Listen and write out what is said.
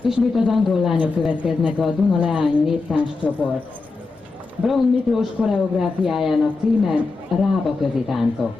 Ismét az angol lányok következnek a Duna Leány néptáns csoport. Brown Miklós koreográfiájának címe Rába közi táncok.